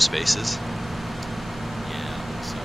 spaces. Yeah, so.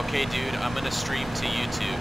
Okay, dude, I'm gonna stream to YouTube.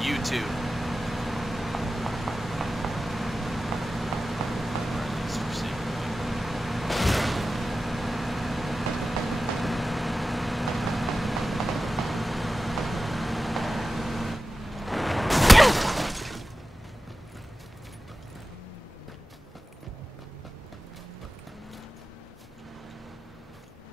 YouTube. Or at least for sake of it.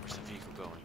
Where's the vehicle going?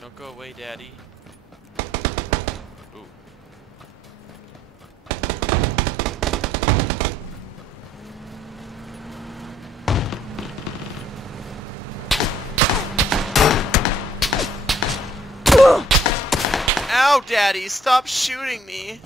Don't go away, Daddy. Ooh. Ow, Daddy! Stop shooting me!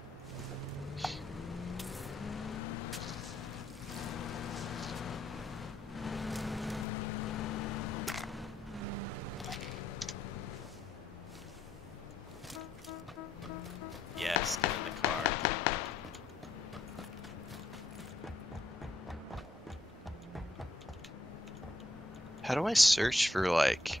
Search for like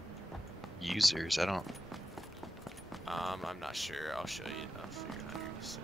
users? I don't. Um, I'm not sure. I'll show you. I'll figure out in a sec.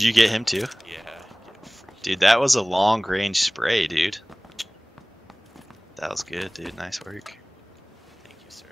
Did you get him too? Yeah. Dude, that was a long range spray, dude. That was good, dude. Nice work. Thank you, sir.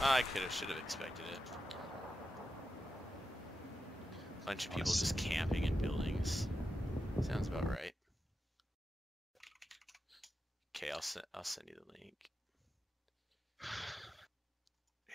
I could have, should have expected it. Bunch of people just camping in buildings. Sounds about right. Okay, I'll send I'll send you the link.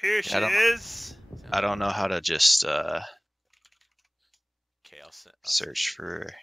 Here she I don't- is. I don't know how to just uh, Okay, I'll send. I'll send search you- for.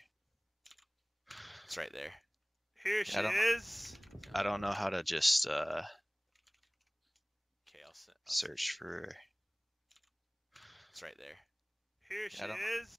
It's right there. Here she I don't- is. I don't know how to just uh, Okay, I'll send. I'll send search for. It's right there. Here she I don't- is.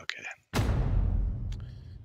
Okay.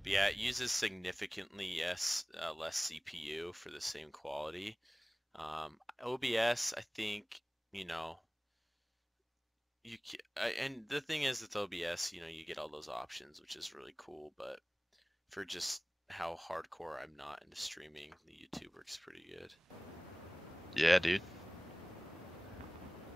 But yeah, it uses significantly yes uh, less CPU for the same quality. Um, OBS, I think, you know, you I, and the thing is with OBS, you know, you get all those options, which is really cool. But for just how hardcore I'm not into streaming, the YouTube works pretty good. Yeah, dude.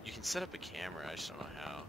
You can set up a camera, I just don't know how.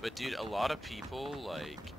But dude, a lot of people like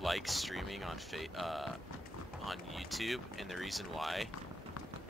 like streaming on fa- uh, on YouTube, and the reason why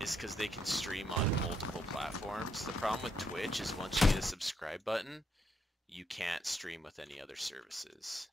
is because they can stream on multiple platforms. The problem with Twitch is once you get a subscribe button, you can't stream with any other services.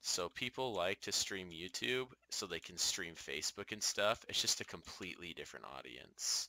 So people like to stream YouTube so they can stream Facebook and stuff. It's just a completely different audience.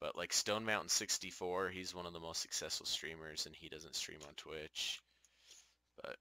But like Stone Mountain 64, he's one of the most successful streamers and he doesn't stream on Twitch. But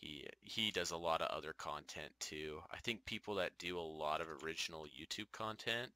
he he does a lot of other content too. I think people that do a lot of original YouTube content,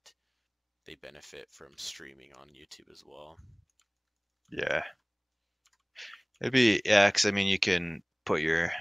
they benefit from streaming on YouTube as well. Yeah. It'd be yeah, 'cause I mean you can put your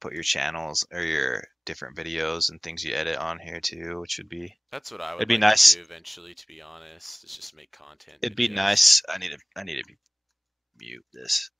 put your channels or your different videos and things you edit on here too, which would be That's what I would It'd be like nice. to do eventually, to be honest. Is just make content. it'd be nice. I need to I need to be- mute this.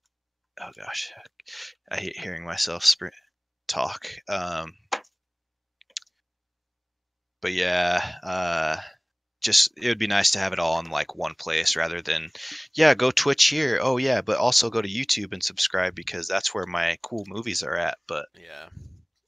Oh gosh. I hate hearing myself spr- talk. Um but yeah, uh just it would be nice to have it all in like one place rather than yeah go twitch here oh yeah but also go to youtube and subscribe because that's where my cool movies are at but Yeah.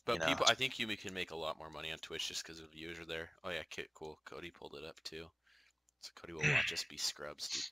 But know, people, I think you can make a lot more money on Twitch just because of viewers are there. Oh yeah, cool. Cody pulled it up too. So Cody will watch us be scrubs, dude.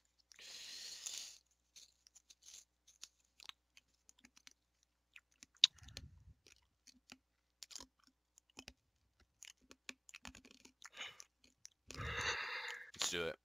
Let's do it.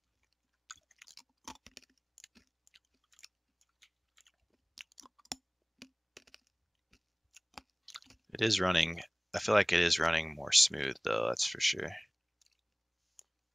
it is running i feel like it is running more smooth though that's for sure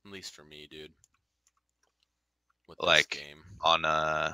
At least for me, dude. With Like, on uh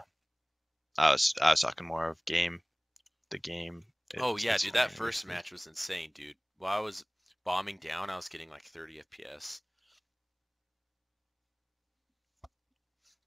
i was i was talking more of game the game Oh yeah, dude, that first match was insane, dude. While I was bombing down, I was getting like 30 FPS.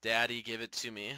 Daddy, give it to me.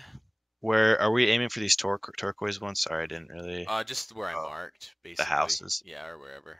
where are we aiming for these tur- turquoise ones sorry i didn't really Uh, just where I Oh, marked, basically. The houses. Yeah, or wherever.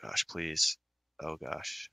gosh please oh gosh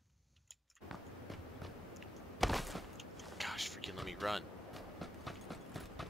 Gosh, freaking let me run.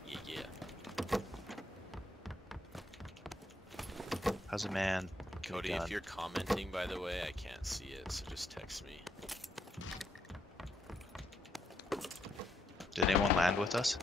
Yeah, yeah. how's a man Cody, if you're commenting, by the way, I can't see it, so just text me. Did anyone land with us?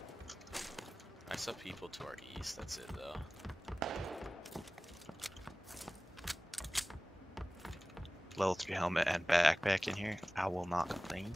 I saw people to our east. That's it, though. level 3 helmet and backpack in here. I will not complain.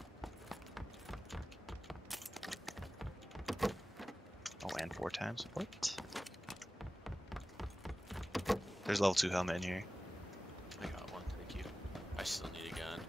Oh and four times. What? There's level 2 helmet in here I got one. Thank you. I still need a gun.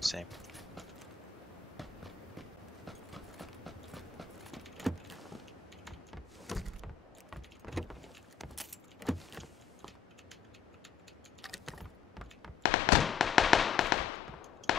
same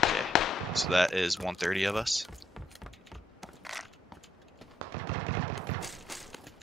Okay, so that is 130 of us.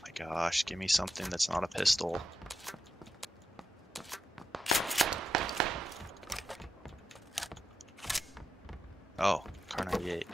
My gosh, give me something that's not a pistol. Oh, car 98.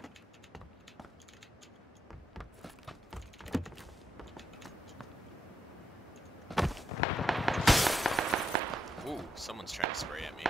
Ooh, someone's trying to spray at me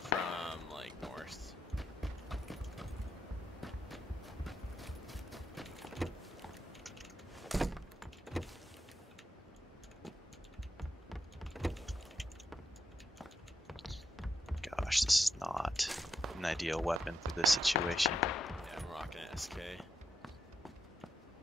from like north. Gosh, this is not an ideal weapon for this situation. Yeah, I'm rocking SK.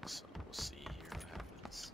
So we'll see here what happens.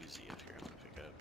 Uzi up here, I'm gonna pick up.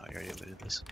Oh, you already looted this.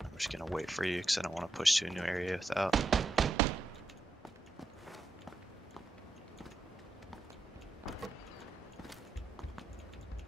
I'm just gonna wait for you because I don't want to push to a new area without.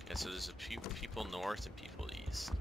Yeah, so there's a few people north and people east.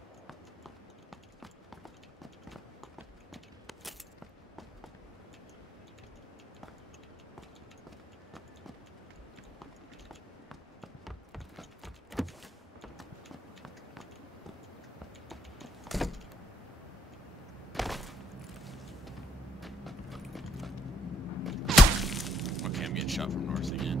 Okay, I'm getting shot from north again.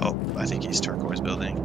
Oh, I think he's turquoise building.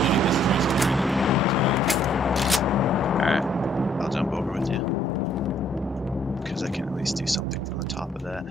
Leading this choice to bring them to Alright, I'll jump over with you. Because I can at least do something from the top of that.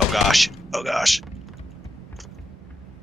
Oh gosh, oh gosh.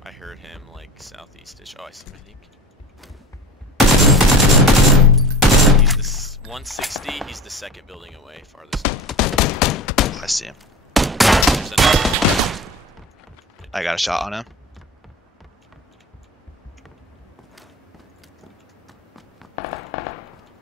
I heard him like southeast-ish. Oh, I see. I think he's this 160. He's the second building away, farthest. I see him. There's another one. I got a shot on him.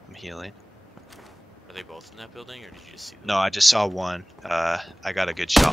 I'm healing. Are they both in that building, or did you just see them? No, I just saw one. Uh, I got a good shot.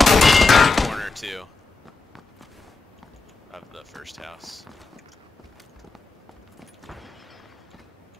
Corner too. Of the first house.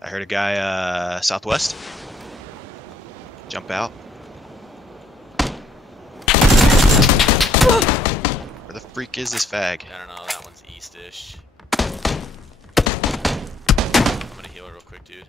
I heard a guy uh, southwest jump out. Where the freak is this fag? I don't know. That one's east-ish. I'm gonna heal real quick, dude.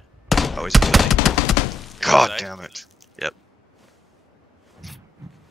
Oh, he's in the building. God damn it. Yep.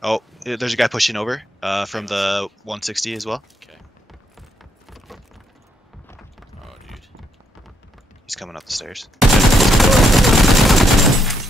Oh, eh, there's a guy pushing over uh, from the 160 as well. Okay. Oh, dude. He's coming up the stairs.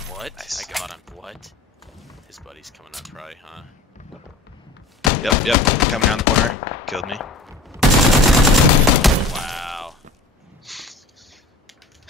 What? Nice. I got him. What? His buddy's coming up, probably, huh? Yep, yep. Coming around the corner. Killed me. Wow.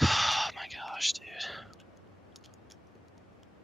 Oh my gosh, dude.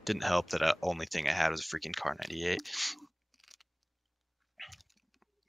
Didn't help that uh, only thing I had was a freaking Kar98.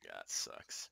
Yeah, it sucks.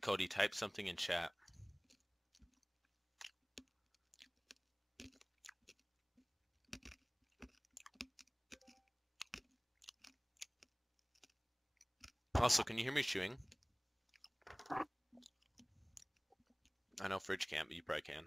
Cody, type something in chat. Also, can you hear me chewing? I know Fridge can't, but you probably can.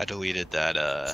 I deleted that uh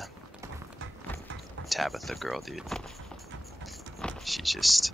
Tabitha girl, dude. She just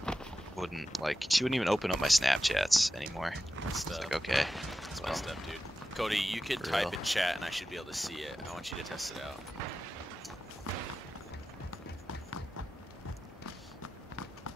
wouldn't like she wouldn't even open up my Snapchats anymore. It's like okay. That's well, messed up, dude. Cody, you could type real. in chat and I should be able to see it. I want you to test it out.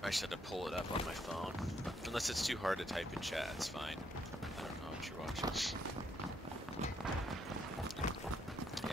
I just had to pull it up on my phone. Unless it's too hard to type in chat, it's fine. I don't know what you're watching.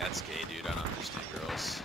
It's gay, dude. I don't understand girls.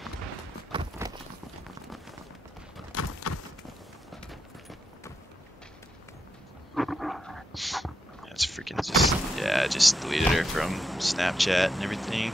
That's freaking just yeah, I just deleted her from Snapchat and everything.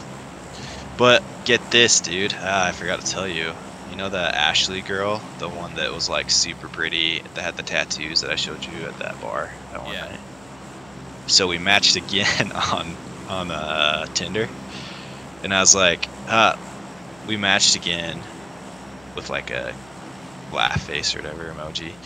But get this, dude. Ah, I forgot to tell you. You know that Ashley girl, the one that was like super pretty, that had the tattoos that I showed you at that bar that one Yeah. night. So we matched again on on uh, Tinder, and I was like, uh, we matched again with like a laugh face or whatever emoji,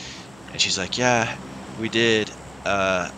and she's like, yeah, we did. Uh,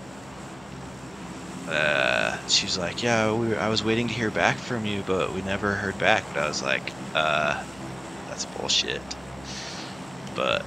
uh, like, "Yeah, we were, I was waiting to hear back from you, but we never heard back." But I was like, "Uh, that's bullshit." But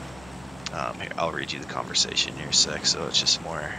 um, here, I'll read you the conversation here, sec. So it's just more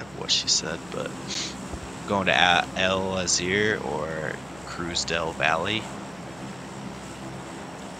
of what she said. But going to A- El Azir or Cruz Valley.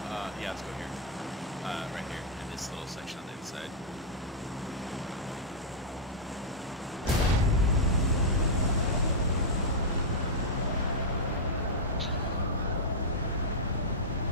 Uh, yeah, let's go here. Uh, right here, in this little section on the inside.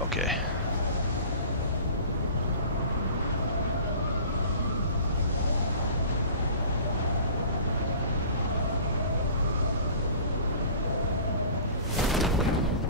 Okay.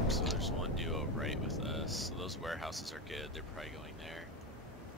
So there's one duo right with us. So those warehouses are good. They're probably going there.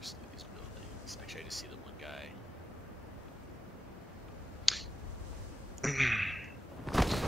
Just these buildings. I tried to see the one guy.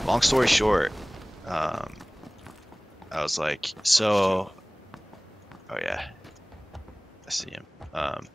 Long story short, um, I was like, so, oh yeah, I see him. Um,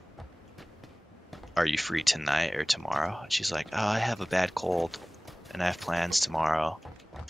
are you free tonight or tomorrow? And she's like, oh, I have a bad cold, and I have plans tomorrow,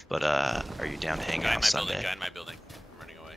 but uh, are you down to hang Guy out in my Sunday? building. Guy in my building. I'm running away.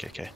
Okay, okay.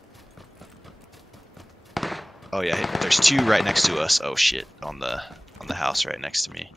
Oh yeah, there's two right next to us. Oh shit, on the on the house right next to me.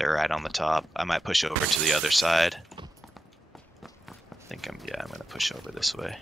They're right on the top. I might push over to the other side. I think I'm yeah, I'm gonna push over this way.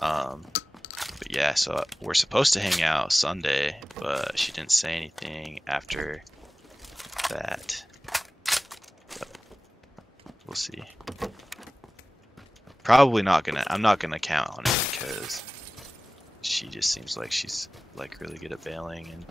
Um, But yeah, so we're supposed to hang out Sunday, but she didn't say anything after that. But we'll see. Probably not gonna. I'm not gonna count on it because she just seems like she's like really good at bailing and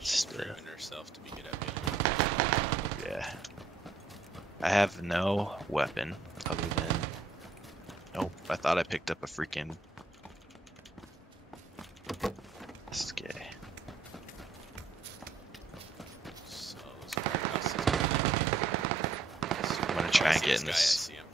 just, uh, herself to be good at bailing. yeah. I have no weapon other than. Nope. I thought I picked up a freaking. This is gay. So those warehouses are really- I'm gonna Oh, try I and see get this in this. see him.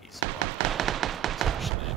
He's walking out. He's pushing in.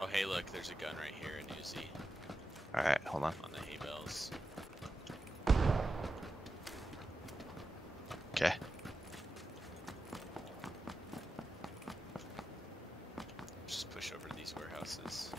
Oh hey look, there's a gun right here in Uzi All right, hold on. on the hay bales. Okay. Just push over to these warehouses.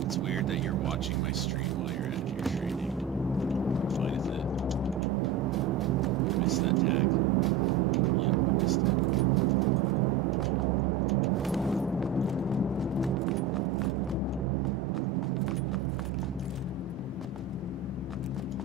It's weird that you're watching my stream while you're at your training. Fine with it. I missed that tag. Yeah, I missed it.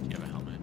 Do you have a helmet?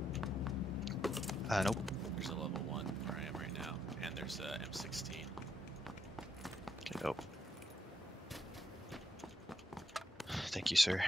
Uh, nope. There's a level 1 where I am right now, and there's a M16. Okay, nope. Thank you, sir.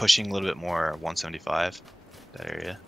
Pushing a little bit more 175, that area.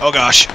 Oh gosh!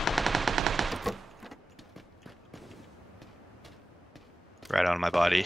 Right on my body.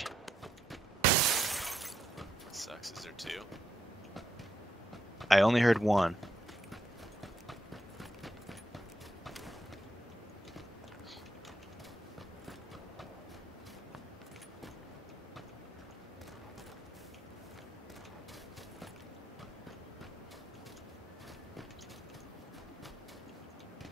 Sucks, is there two? I only heard one.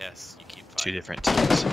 Yes, you keep Two different teams.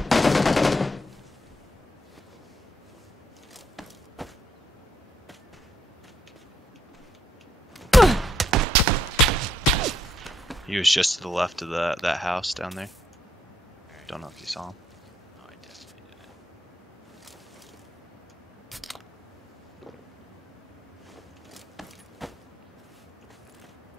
He was just to the left of the that house down there. Don't know if you saw him. Oh, I definitely didn't.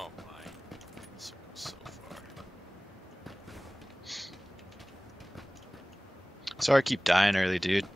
Oh my. Circle so far. Sorry, I keep dying early, dude.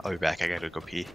I'll be back. I gotta go pee.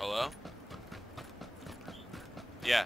Hello? Yeah.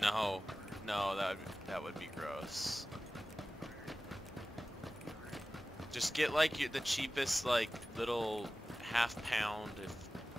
No, no, that would, that would be gross. Just get like the cheapest like little half pound, if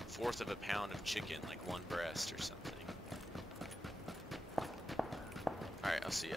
fourth of a pound of chicken, like one breast or something. All right, I'll see ya.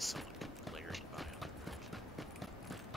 Someone Larry by on the road.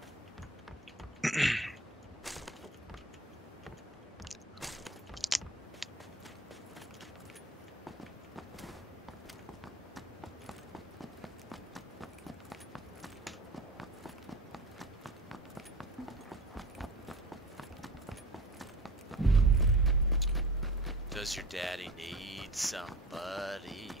Does your daddy needs somebody?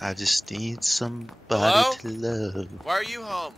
I just need somebody Hello? to love. Why are you home?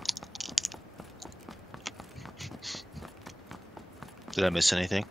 Did I miss anything?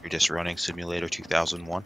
You're just running Simulator 2001.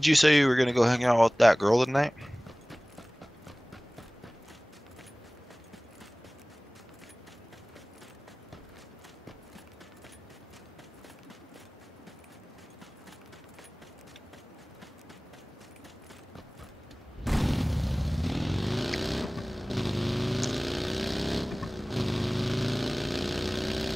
Did you say you were gonna go hang out with that girl tonight?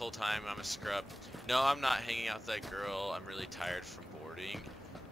Whole time. I'm a scrub. No, I'm not hanging out with that girl. I'm really tired from boarding.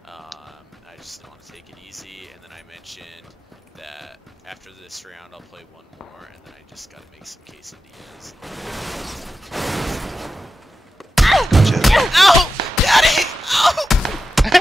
Um, I just want to take it easy. And then I mentioned that after this round, I'll play one more, and then I just gotta make some quesadillas. Gotcha. Ow! Daddy! Ow!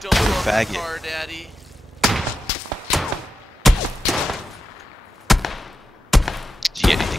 Don't go off the faggot. car, Daddy. Did you get anything good? Where's this bitch ass dude? Stay, they flanked me. I should've- I Well should've pawned. just went up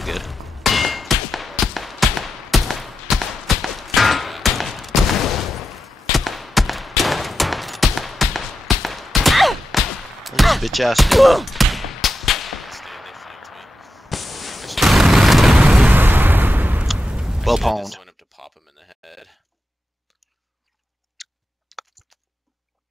to pop him in the head.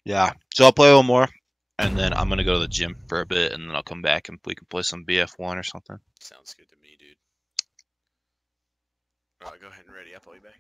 Yeah. So I'll play one more, and then I'm gonna go to the gym for a bit, and then I'll come back and we can play some BF1 or something. Sounds good to me, dude. Alright, go ahead and ready up. I'll be back.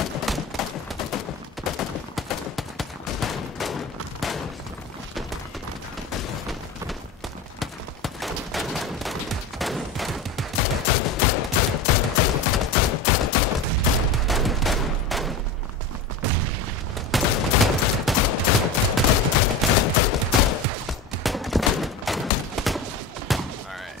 Alright.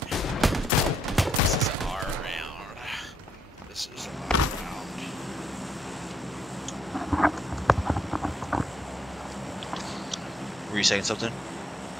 This is our round. This is our round. Were you saying something?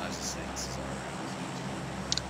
I was just saying this is our round.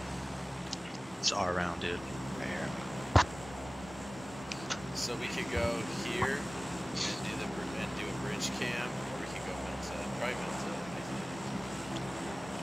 It's our round, dude. Right. So we could go here and do the and do a bridge cam, or we could go Mylta. Probably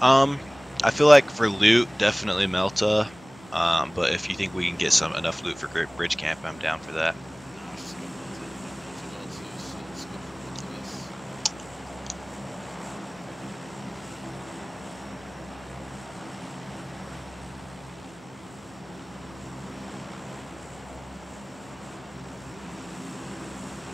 Mylta. Um, I feel like for loot, definitely Mylta. Um, but if you think we can get some enough loot for Great Bridge Camp, I'm down for that. No, let's just go Mylta. You know, Mylta well too, so let's go for both of us.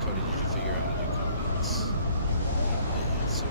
Cody, did you figure out how to do comments? I don't really answer.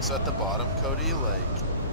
So at the bottom, Cody, like,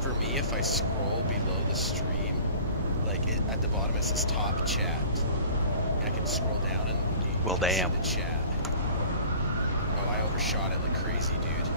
for me, if I scroll below the stream, like, it, at the bottom it says top chat. And I can scroll down and you, Well, you can see damn. the chat. Oh, I overshot it like crazy, dude.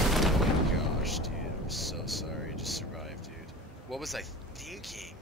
Oh my gosh, dude. I'm so sorry. Just survived, dude. What was I thinking?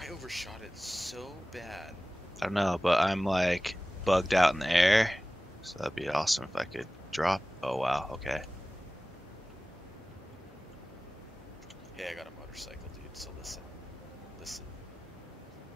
I overshot it so bad. I don't know, but I'm like bugged out in the air, so that'd be awesome if I could drop. Oh wow, okay. Hey, I got a motorcycle, dude. So listen, listen.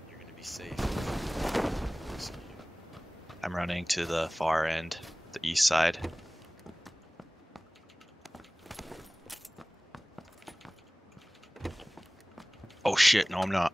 You're gonna be safe. I'm running to the far end, the east side. Oh shit, no I'm not.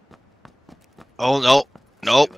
Oh no, nope,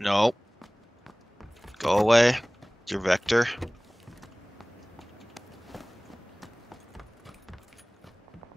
nope. Go away. Your vector.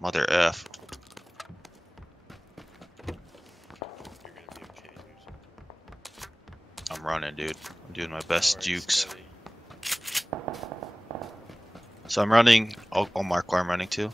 Mother F. You're gonna be okay, dude. I'm running, dude. I'm doing my best worries, jukes. Cody. So I'm running. I'll, I'll mark where I'm running to. Yeah,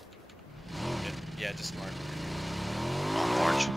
yeah, just mark. On orange.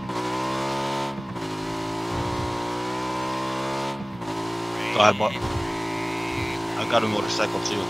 Oh, I bought- I got a motorcycle too.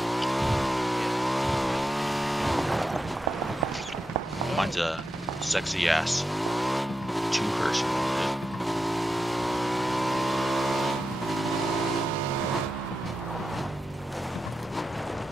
Mine's a sexy ass two person.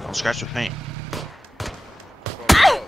Don't scratch the paint. Whoa, whoa.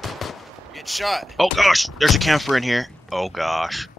You Get shot. Oh gosh, there's a camper in here. Oh gosh.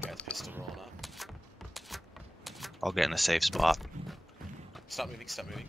Guy's pistol rolling up. I'll get in a safe spot. Stop moving, stop moving.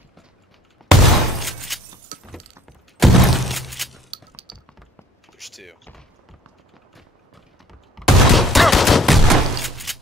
There's two.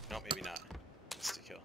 No, maybe not. That's the kill.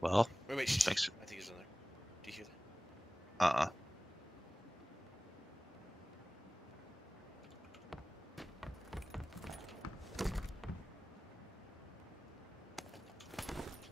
Well, Wait, wait, shh, shh. Thanks. I think he's in there. Do you hear that? uh-uh.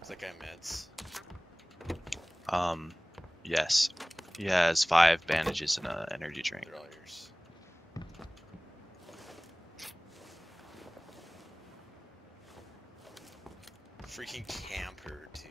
Is that guy meds? Um, yes. He has five bandages and an energy drink. They're all yours. Freaking camper, dude.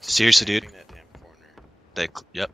Just Seriously, dude? That damn corner. They, yep.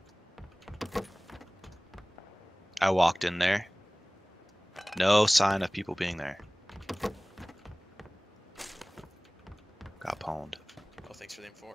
I walked in there. No sign of people being there. Got pwned. Oh, thanks for the M4.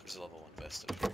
There's a level one vest up here.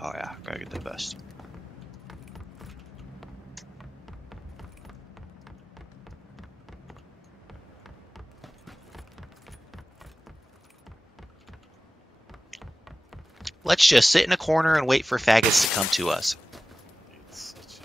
Oh yeah, gotta get the vest. Let's just sit in a corner and wait for faggots to come to us. It's such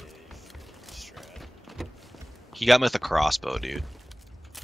a gay freaking strat. He got me with a crossbow, dude.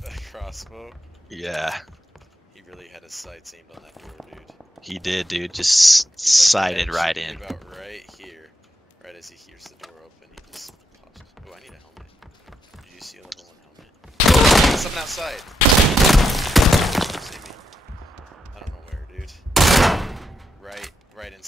A crossbow. Yeah, He really had his sights aimed on that door, dude. he did, dude. Just He's sighted right in. About right here. Right as he hears the door open, he just pops. Oh, I need a helmet. Did you see a level one helmet? Something outside. See me? I don't know where, dude. Right,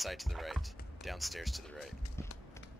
inside to the right. Downstairs to the right.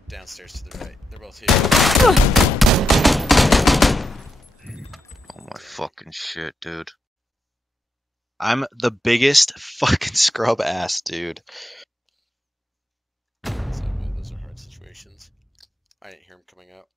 Downstairs to the right. They're both here. Oh my fucking shit, dude. I'm the biggest fucking scrub ass, dude. It's all good. Those are hard situations. I didn't hear him coming out.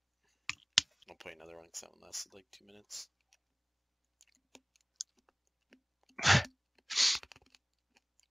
I'll play another one because that one lasted like two minutes.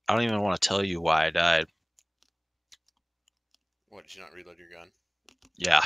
I don't even want to tell you why I died. What, did you not reload your gun? Yeah.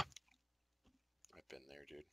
I've been there, dude.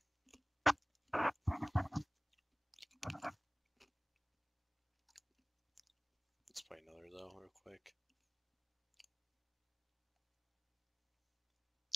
Let's play another though, real quick.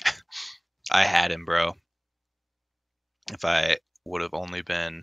I had him, bro. If I would have only been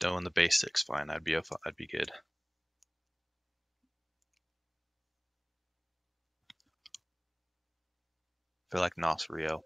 doing the basics fine, I'd be a, I'd be good. Feel like Nos Rio.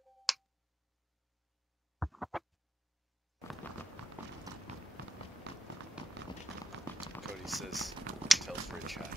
Cody says, tell Fridge hi.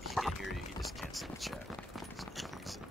he can hear you, he just can't see the chat. For some reason.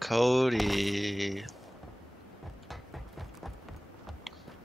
Cody.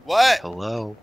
What? Hello.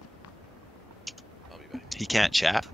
I'll be back. He can't chat.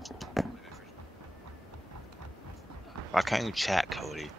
Why can't you chat, Cody?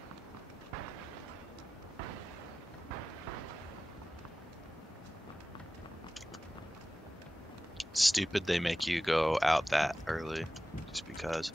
Stupid they make you go out that early just because.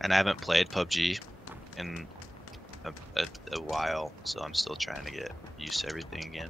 And I haven't played PUBG in a, a, a while, so I'm still trying to get used to everything again.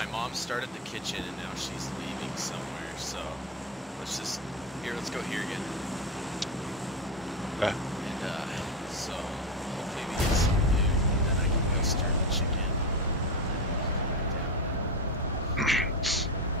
My mom started the kitchen and now she's leaving somewhere, so let's just here, let's go here again. Okay. And uh, so hopefully we get some food, and then I can go stir the chicken. and then go back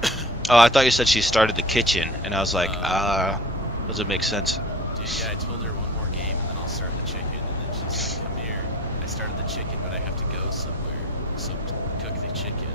down. Oh, I thought you said she started the kitchen, and I was like, Uh, ah, doesn't make sense. Dude, yeah, I told her one more game, and then I'll start the chicken, and then she's like, "Come here." I started the chicken, but I have to go somewhere, so to cook the chicken.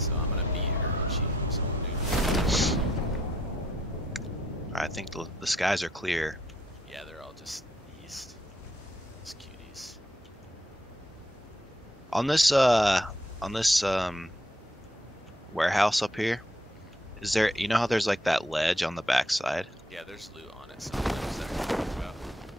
So I'm gonna beat her when she comes home, dude. I think the, skies are clear. Yeah, they're all just east. Those cuties. On this, uh, on this, um, warehouse up here, is there, you know how there's like that ledge on the backside? Yeah, there's loot on it sometimes that I talked about.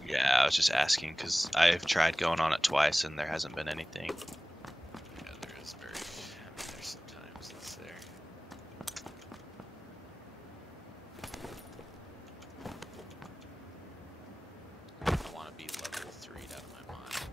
Yeah, I was just asking because I've tried going on it twice and there hasn't been anything. Yeah, there is very. I mean, there's sometimes it's there. I want to be level 3 out of my mind.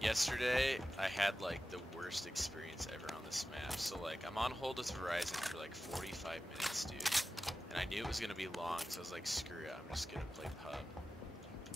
Yesterday, I had like the worst experience ever on this map. So like, I'm on hold with Verizon for like 45 minutes, dude. And I knew it was gonna be long, so I was like, screw it, I'm just gonna play pub.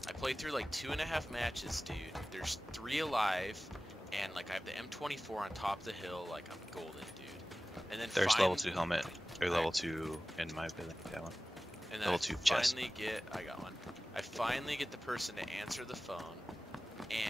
I played through like two and a half matches, dude. There's three alive, and like I have the M24 on top of the hill, like I'm golden, dude. And then There's level two helmet, or level two in my building. That one. And then level I two chest. finally get, I got one. I finally get the person to answer the phone,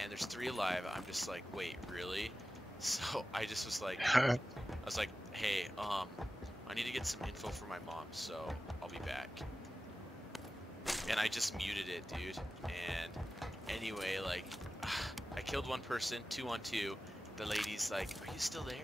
and there's three alive. I'm just like, wait, really? So I just was like, I was like, hey, um, I need to get some info for my mom, so I'll be back. And I just muted it, dude. And anyway, like, I killed one person, two on two. The lady's like, are you still there?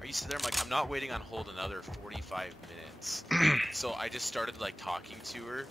Are you still there? I'm like, I'm not waiting on hold another 45 minutes. so I just started, like, talking to her.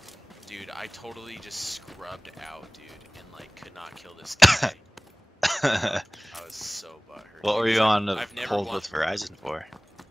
Dude, I totally just scrubbed out, dude, and, like, could not kill this guy. I was so butthurt. what were you on the I've never hold with Verizon for?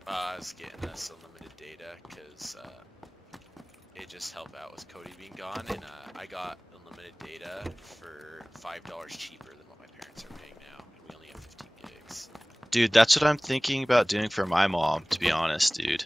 uh, I was getting us unlimited data because uh, it just helped out with Cody being gone, and uh, I got unlimited data for five dollars cheaper than what my parents are paying now, and we only have 15 gigs. Dude, that's what I'm thinking about doing for my mom. To be honest, dude.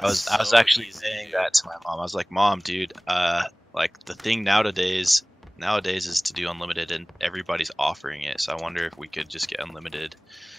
I was it's I was actually easy, saying that to my mom. I was like, "Mom, dude, uh, like the thing nowadays nowadays is to do unlimited, and everybody's offering it. So I wonder if we could just get unlimited,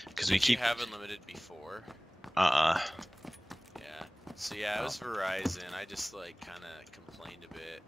because we keep you have unlimited before. uh uh Yeah. So yeah, it was Verizon. I just like kind of complained a bit,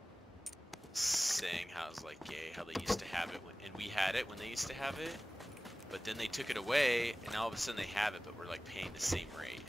saying how it was like gay, how they used to have it, when, and we had it when they used to have it, but then they took it away, and now all of a sudden they have it, but we're like paying the same rate.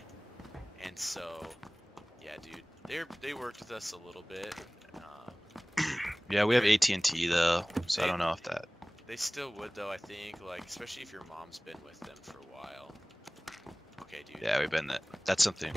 And so, yeah, dude, they they worked with us a little bit. Um, yeah, we have AT and T though, so I don't know if that. they still would though, I think, like especially if your mom's been with them for a while. Okay, dude. Yeah, we've been that. That's something.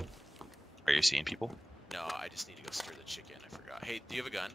Are you seeing people? No, I just need to go stir the chicken. I forgot. Hey, do you have a gun?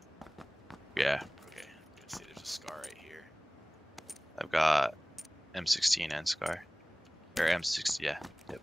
Yeah, Okay, I'm gonna see there's a scar right here. I've got M16 and Scar, or M60. Yeah, yep.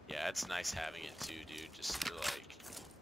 Yeah, it's nice having it too, dude. Just for like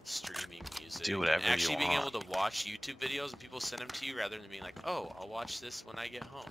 streaming music. Do and whatever you Actually being want. able to watch YouTube videos and people send them to you rather than being like, oh, I'll watch this when I get home,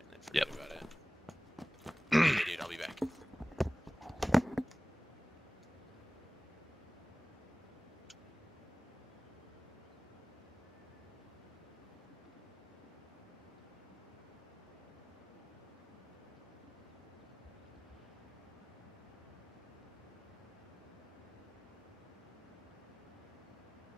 and then forget Yep. about it. okay, dude, I'll be back.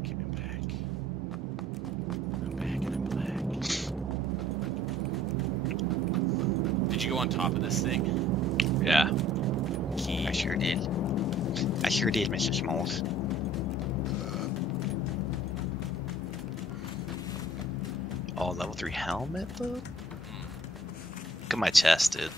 Okay, I'm back. I'm back and I'm black. Did you go on top of this thing? Yeah, Key. I sure did. I sure did, Mr. Smalls. Oh, level three helmet though. Mm, Look at my chest, dude.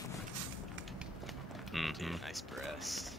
dude, hmm nice breast.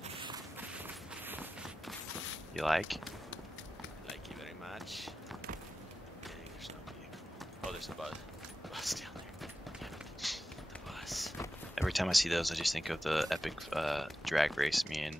You like? Thank you very much. Dang, there's no vehicle. Oh, there's a bus. Bus down there. Damn it. The bus. Every time I see those, I just think of the epic uh, drag race me and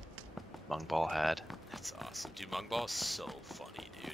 Mungball had. That's awesome. Dude, Mung Ball is so funny, dude.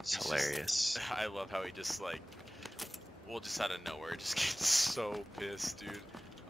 It's It's just- hilarious. I love how he just like, well, just out of nowhere, just gets so pissed, dude.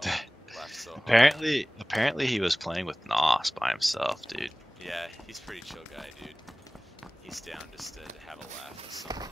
Oh, so hard. Apparently, apparently he was playing with Nos by himself, dude. Yeah, he's a pretty chill guy, dude. He's down just to have a laugh with someone.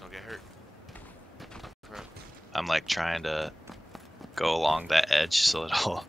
Don't get hurt. I'm like trying to go along that edge so it'll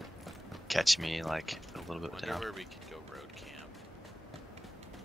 catch me like a little bit down. where we could go road camp.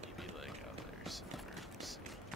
Maybe like out there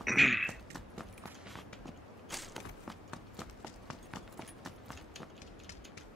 somewhere.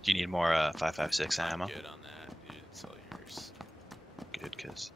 Do you need more uh, 556 I'm ammo? good on that, dude. It's all yours. Good, cause.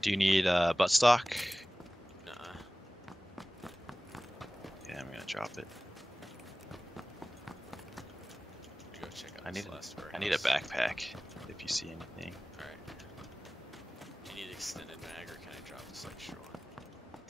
Do you need uh, butt stock? Nuh Yeah, I'm gonna drop it. Go check out I need a- I need a backpack if you see anything. Alright. You need extended mag or can I drop this extra one?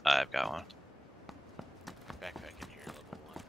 I've got one. Backpack in here, level 1.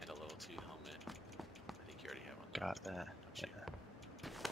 And a level 2 helmet. I think you already have one. Got that. you?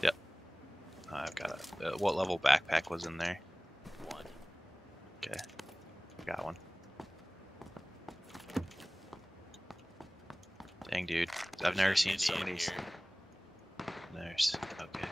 Yep. I've got a. Uh, what level backpack was in there? One. Okay. Got one. Dang, dude. I've There's never seen so many. here. There's. Okay.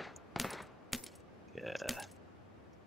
Yeah.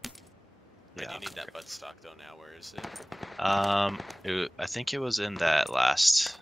I Yeah. do need that butt stock though now. Where is it? Um, it, I think it was in that last,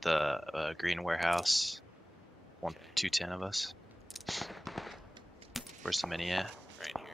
the uh, green warehouse. One, Okay. two, ten of us. Where's the mini at? Right here.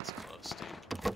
It's close, dude.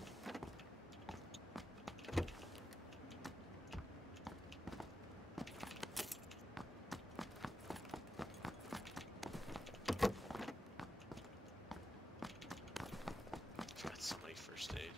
I've got so many first aid.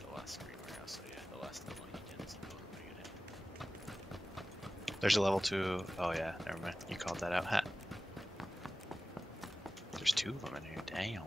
The last green warehouse, so yeah, the last level he gets going to There's a level two. Oh yeah, never mind. You called that out. Ha. There's two of them in here. Damn. I'm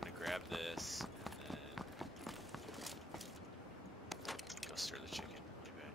gonna grab this and then go stir the chicken. I'll be back.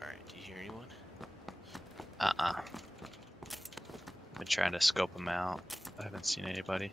Alright, do you hear anyone? Uh-uh. Been trying to scope them out. I haven't seen anybody.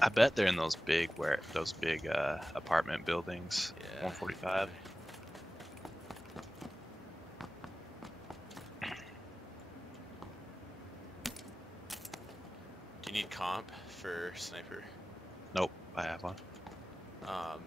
I bet they're in those big where those big uh, apartment buildings. Yeah. 145. Do you need comp for sniper? Nope, I have one. Um,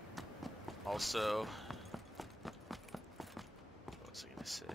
also, what was I gonna say?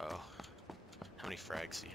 Oh, how many frags do you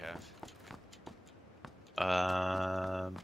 have? Um,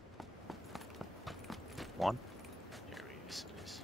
one. Here we use these.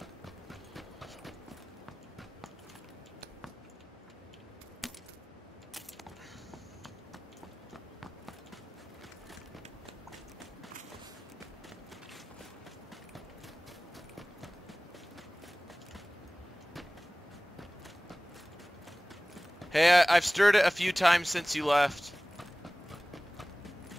Hey, I, I've stirred it a few times since you left.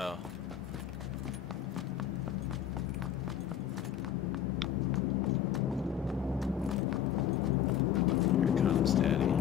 Oh. Here comes Daddy.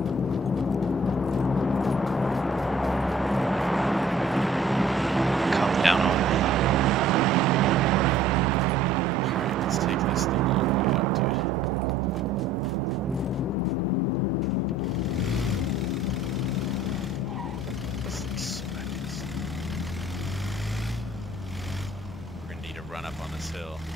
run up on this hill.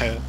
Yeah, yeah,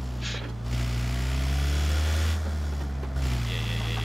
yeah,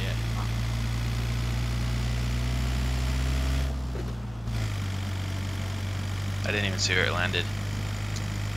yeah. See where it landed.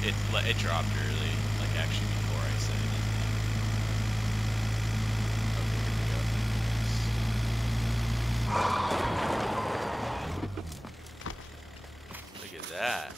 It it dropped early, like actually before I said anything. Okay, here we go. Look at that.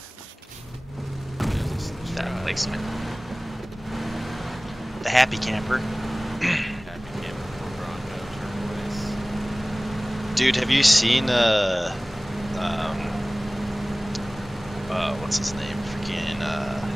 That placement. The happy camper. Happy Camper Bronco turquoise. Dude, have you seen uh uh what's his name? Freaking uh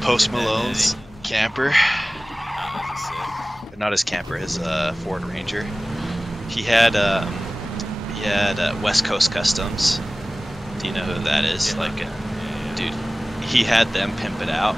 Post Malone's camper. Sick. Not his camper, his uh Ford Ranger. He had um he had uh, West Coast Customs. Do you know who that is? Yeah. Like Yeah, yeah. dude, he had them pimp it out.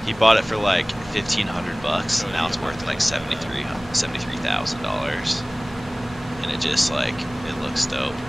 He bought it for like fifteen hundred bucks. Oh, now it's worth like seventy-three seventy-three thousand dollars, and it just like it looks dope.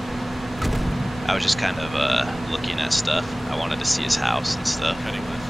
I was just kind of uh, looking at stuff. I wanted to see his house and stuff. Cutting lift.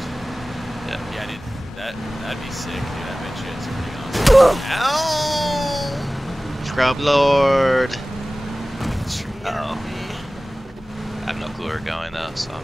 Yeah. Yeah, dude. That that'd be sick, dude. I bet you it's pretty awesome. Ow! Scrub Lord. Uh-oh. I have no clue where we're going though, so I'm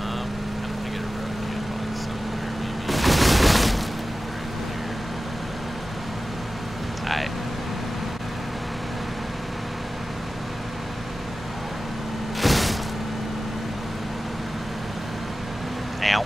Um, I'm gonna get a road camp on somewhere, maybe. Right I. Ow.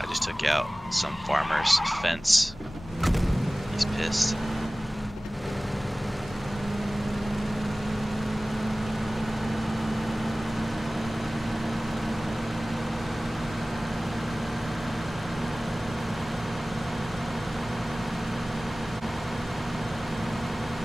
I just took out some farmer's fence. He's pissed.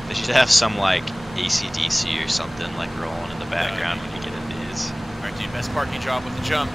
They should have some like ACDC or something like rolling in the background when you get into these. here. Alright, dude. Best parking job with the jump.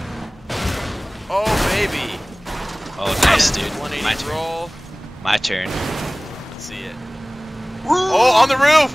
Oh, baby. Oh, nice, dude. 180 My turn. roll. My turn. Let's see it. Oh, on the roof!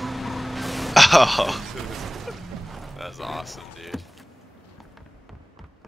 Oh, That was awesome, dude.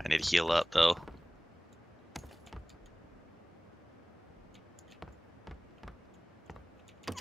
I need to heal up though.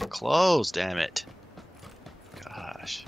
Close, damn it. Gosh.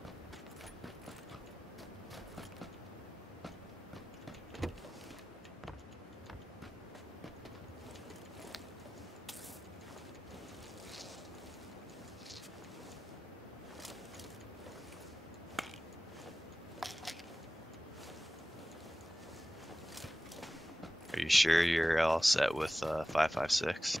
Are you sure you're all set with uh, 556?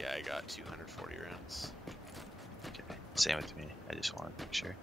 Yeah, I got 240 rounds. Okay. Same with me. I just wanted to make sure.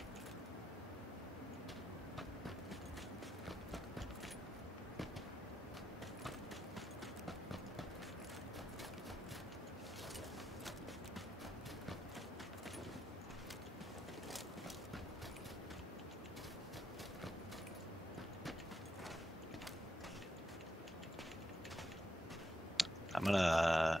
I'm gonna.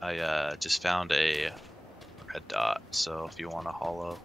I uh, just found a red dot, so if you want a hollow,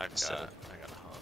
I've got, So- I got a hollow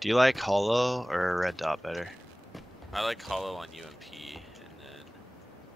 do you like hollow or red dot better? I like hollow on UMP and then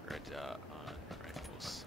red dot on rifles.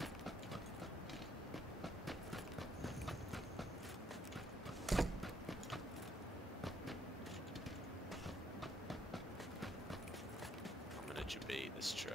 I'm gonna debate this truck.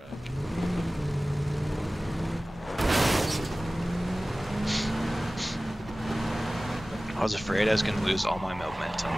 I was afraid gonna lose all my momentum.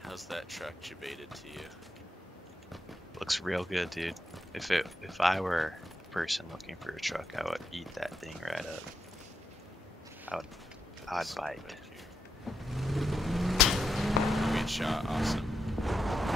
How's that truck debated to you? Looks real good, dude. If it if I were a person looking for a truck, I would eat that thing right up. I would I'd bite. I'm getting shot. Awesome.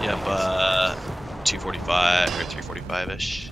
Yep, uh 245 or 345 ish.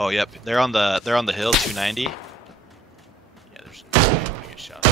Oh yep, they're on the they're on the hill 290. Yeah, there's shot.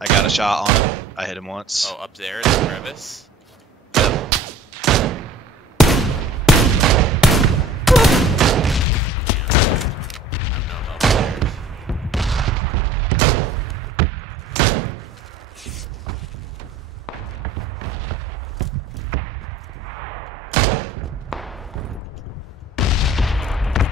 I got a shot on him. I hit him once. Oh, up there in the crevice. Yep. I'm no help there.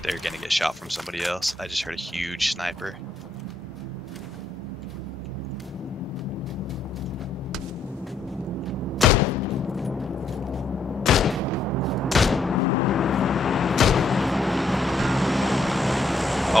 They're gonna get shot from somebody else. I just heard a huge sniper.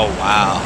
Oh wow.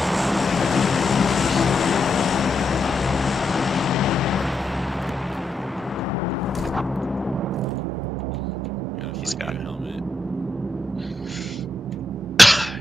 Gotta He's find got you a it. helmet.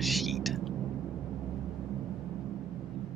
Sheet.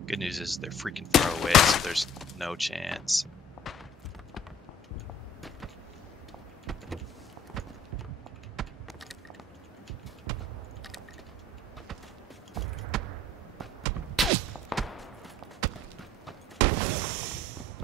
Good news is they're freaking far away, so there's no chance.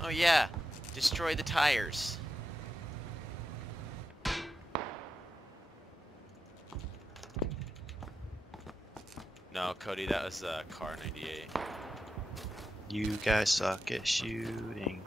Oh yeah, destroy the tires. No, Cody, that was uh, Kar98. You guys suck at shooting.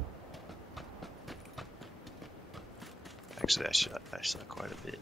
Actually, I shot. I shot quite a bit.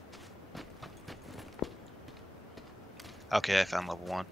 Okay, I found level one.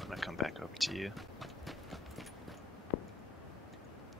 I'm gonna come back over to you.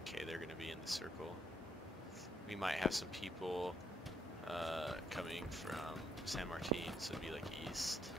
Okay, they're gonna be in the circle. We might have some people uh, coming from San Martin, so it'd be like east.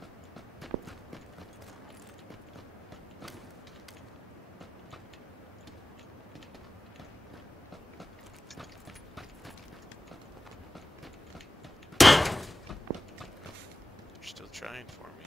They're still trying for me.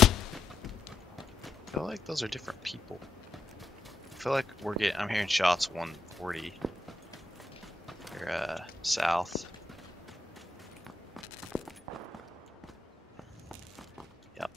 I feel like those are different people. I feel like we're getting. I'm hearing shots 140. Or uh, south. Yep.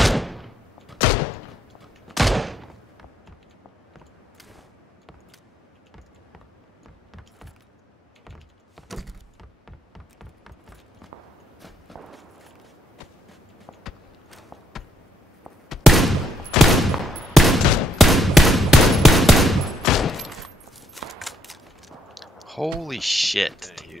Holy shit, dude.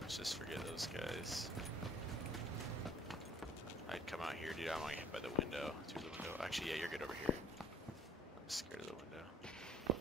Let's just forget those guys. I'd come out here, dude. I'm like by the window, through the window. Actually, yeah, you're good over here. I'm scared of the window.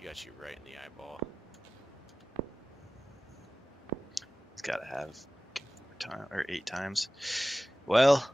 You got you right in the eyeball. He's gotta have four time or eight times. Well,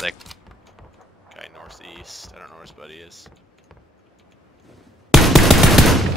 that Guy northeast. I don't know where his buddy is.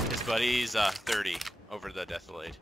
His buddy's uh 30 over the Deathlade.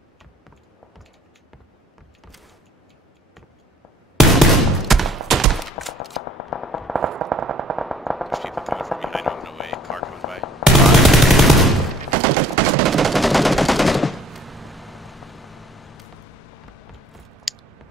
There's people coming from behind him. No way. Car coming by.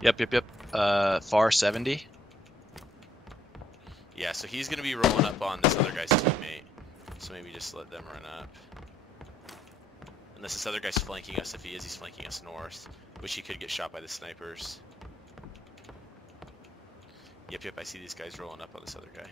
Yep, yep, yep. Uh, far 70. Yeah, so he's gonna be rolling up on this other guy's teammate. So maybe just let them run up. Unless this other guy's flanking us. If he is, he's flanking us north. Which he could get shot by the snipers. Yep, yep, I see these guys rolling up on this other guy.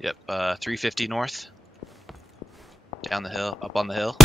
Yep, uh, 350 north. Down the hill, up on the hill.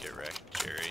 Get wrecked, Jerry.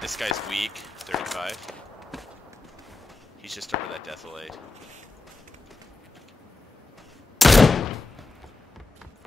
This guy's weak, 35. He's just over that deathblade.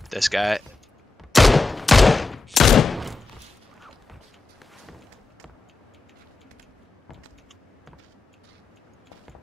This guy.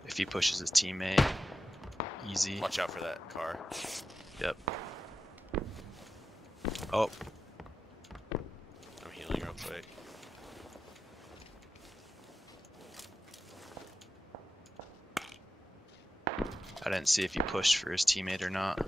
If he pushes his teammate, easy. Watch out for that car. Yep. Oh, I'm healing real quick. I didn't see if he pushed for his teammate or not.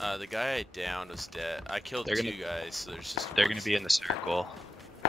Uh, the guy I downed was dead. I killed They're 2 gonna- guys, so there's just They're gonna be in the circle,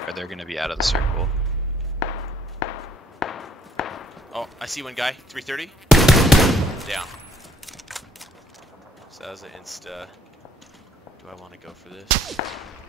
or they're gonna be out of the circle. Oh, I see one guy. 330. Down. So that was an insta. Do I want to go for this?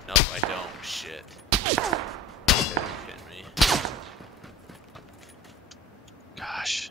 Nope, I don't. Shit. Okay, you kidding me? Gosh,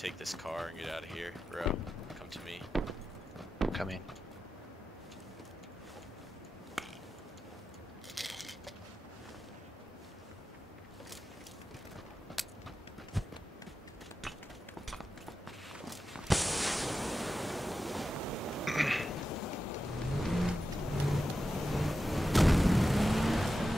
Dude, take this car and get out of here, bro. Come to me. coming.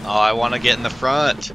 Oh, I want to get in the front.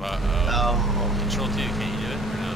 Uh oh. No. Control 2, can you do it or no?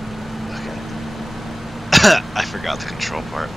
Okay. I forgot the control part.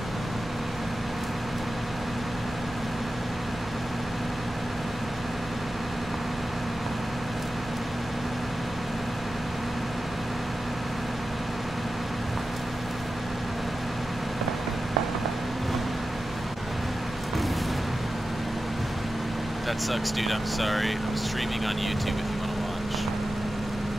That sucks, dude. I'm sorry. I'm streaming on YouTube if you want to watch.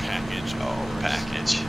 Package. Oh, package.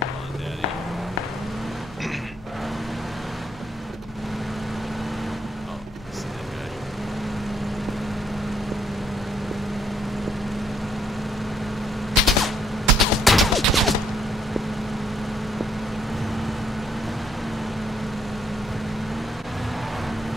Come on, daddy. oh, this is that guy.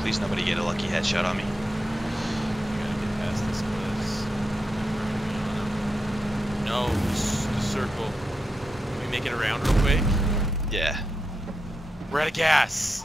Please nobody get a lucky headshot on me. We gotta get past this cliffs. No, the circle. Can we make it around real quick? Yeah. We're out of gas.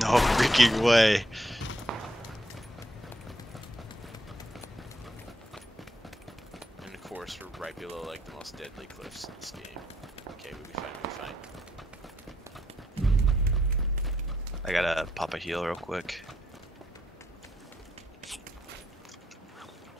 No freaking way. And of course, we're right below like the most deadly cliffs in this game. Okay, we'll be fine. We'll be fine. I gotta pop a heal real quick.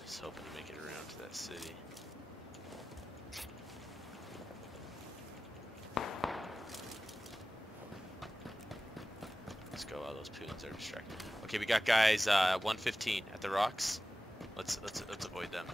Just hoping to make it around to that city. Let's go. All those Putins are distracted. Okay, we got guys uh, 115 at the rocks. Let's let's let's avoid them.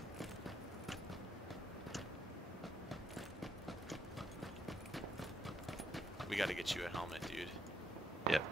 We got to get you a helmet, dude. Yep.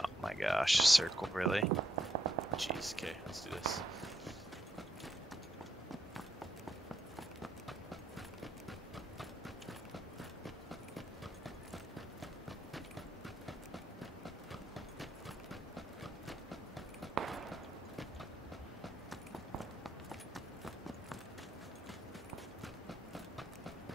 Oh my gosh, circle really? Jeez. Okay, let's do this.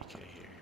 AK here.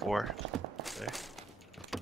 M4 there.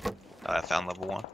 Oh, I found level one.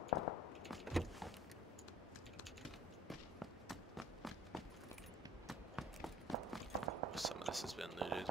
Some of this has been looted.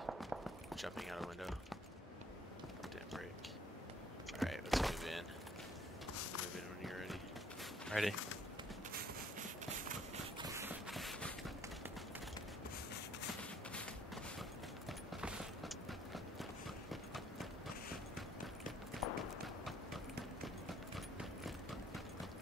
Jumping out a window. Damn break. Alright, let's move in. Move in when you're ready. Ready?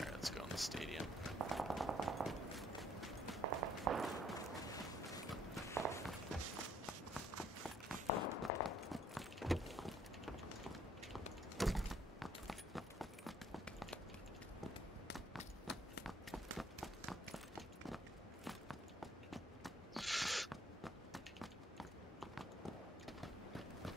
Alright, let's go in the stadium.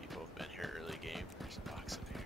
People have been here early game. There's a box up here.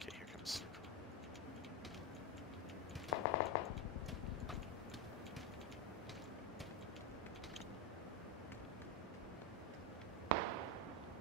Okay, here comes circle.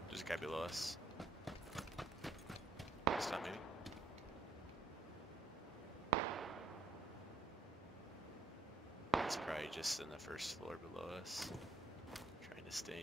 There's a guy below us. Stop moving. He's probably just in the first floor below us. Trying to stay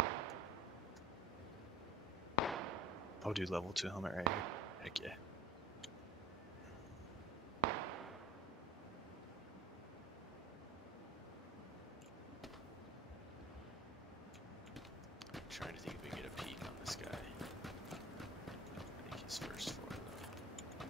in. I'll do level two helmet right here. Heck yeah. trying to think if we can get a peek on this guy. I think he's first floor though.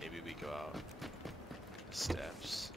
Maybe we go steps.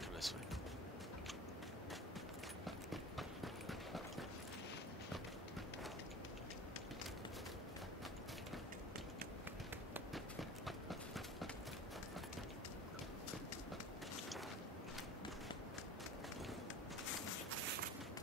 Come this way.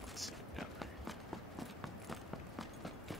Let's see him down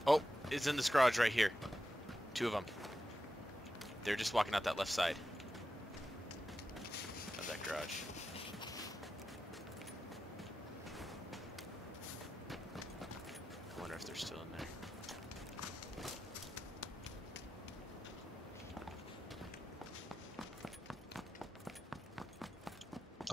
there. It's in this garage right here. Two of them. They're just walking out that left side of that garage. I wonder if they're still in there.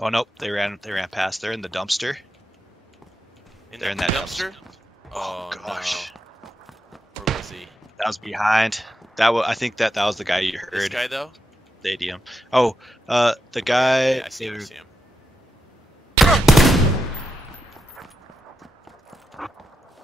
Oh nope, they ran they ran past. They're in the dumpster. In They're in that that dumpster? Oh, gosh. no. Where was he? That was behind. That was I think that that was the guy you This heard. guy though? Stadium. Oh, uh, the guy. Yeah, I see him. I see him.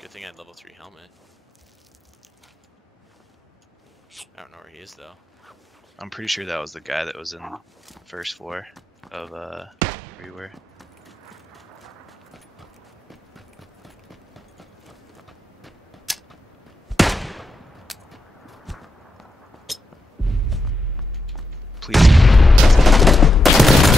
Good thing I had level three helmet. I don't know where he is though. I'm pretty sure that was the guy that was in the first floor of uh where you were.